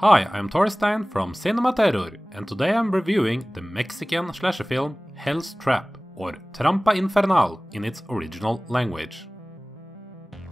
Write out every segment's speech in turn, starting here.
Hi, I'm Torstein from Cinema Terror, and today I'm reviewing the Mexican slasher film Hell's Trap, or Trampa Infernal in its original language.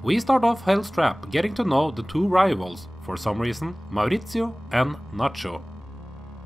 We start off Hell's Trap getting to know the two rivals, for some reason, Mauricio and Nacho.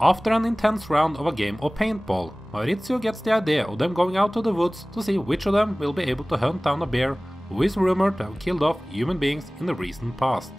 After an intense round of a game of paintball, Mauricio gets the idea of them going out to the woods to see which of them will be able to hunt down a bear who is rumored to have killed off human beings in the recent past.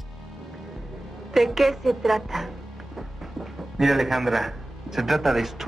¿De qué se trata? Mira Alejandra, se trata de esto.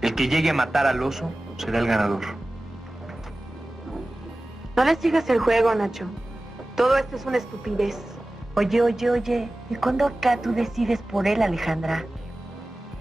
El que llegue a matar al oso será el ganador. No le sigas el juego, Nacho. Todo esto es una estupidez. Oye, oye, oye, ¿y cuándo acá tú decides por él, Alejandra?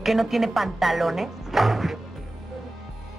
¿Que no tiene pantalones?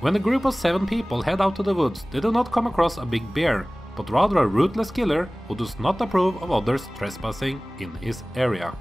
When a group of seven people head out to the woods, they do not come across a big bear, but rather a ruthless killer who does not approve of others trespassing in his area.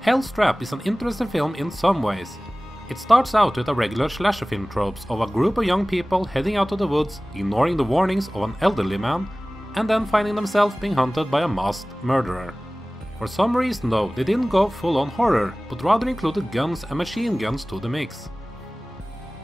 Hell's Trap is an interesting film in some ways. It starts out with a regular slasher film tropes of a group of young people heading out to the woods, ignoring the warnings of an elderly man, and then finding themselves being hunted by a masked murderer. For some reason though, they didn't go full on horror, but rather included guns and machine guns to the mix.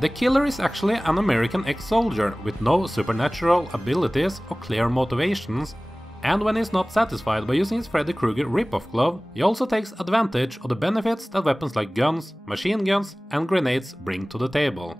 The killer is actually an American ex-soldier with no supernatural abilities or clear motivations, and when he's not satisfied by using his Freddy Krueger rip-off glove, he also takes advantage of the benefits that weapons like guns, machine guns and grenades bring to the table.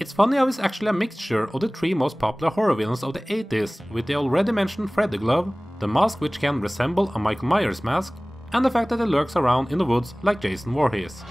It's funny how it's actually a mixture of the three most popular horror villains of the 80s, with the already mentioned Freddy glove, the mask which can resemble a Michael Myers mask, and the fact that he lurks around in the woods like Jason Voorhees.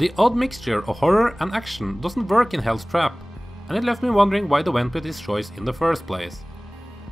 The odd mixture of horror and action doesn't work in Hell's Trap, and it left me wondering why they went with this choice in the first place.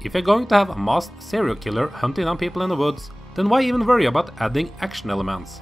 If you're going to have a masked serial killer hunting down people in the woods, then why even worry about adding action elements?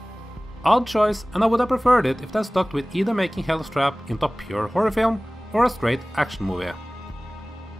Odd choice, and I would have preferred it if they stuck with either making Hell's Trap into a pure horror film or a straight action movie.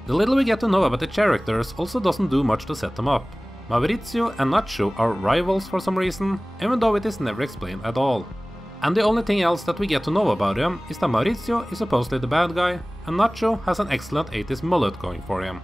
The little we get to know about the characters also doesn't do much to set them up. Mauricio and Nacho are rivals for some reason, even though it is never explained at all. And the only thing else that we get to know about him is that Mauricio is supposedly the bad guy, and Nacho has an excellent 80s mullet going for him.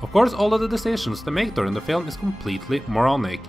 Of course all of the decisions they make during the film is completely moronic.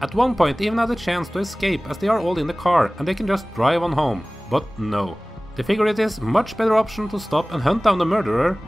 At one point they even had a chance to escape as they are all in the car and they can just drive on home, but no. They figure it is much better option to stop and hunt down the murderer.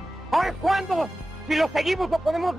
Si lo seguimos lo podemos.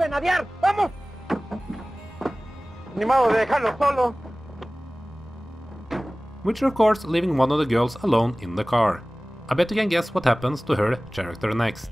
Which records leaving one of the girls alone in the car. I bet you can guess what happens to her character next.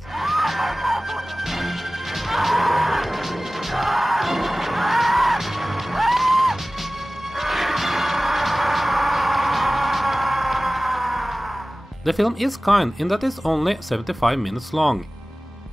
The film is kind in that it's only 75 minutes long.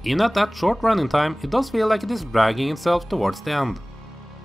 In at that short running time, it does feel like it is dragging itself towards the end.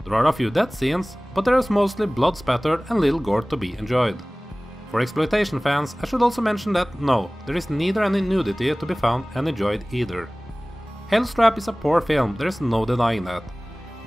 There are a few death scenes, but there is mostly blood spattered and little gore to be enjoyed. For exploitation fans, I should also mention that no, there is neither any nudity to be found and enjoyed either. Hell's Trap is a poor film, there is no denying that.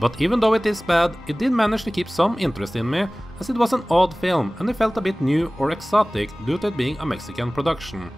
But even though it is bad, it did manage to keep some interest in me, as it was an odd film and it felt a bit new or exotic due to it being a Mexican production.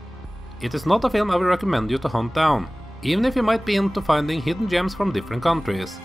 It is not a film I would recommend you to hunt down, even if you might be into finding hidden gems from different countries.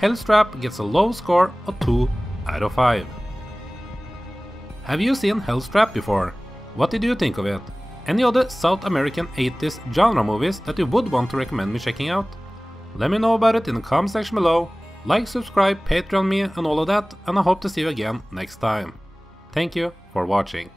Hell's Trap gets a low score of 2 out of 5. Have you seen Hell's Trap before? What did you think of it? Any other South American 80s genre movies that you would want to recommend me checking out? Let me know about it in the comment section below like, subscribe, Patreon me and all of that, and I hope to see you again next time. Thank you for watching.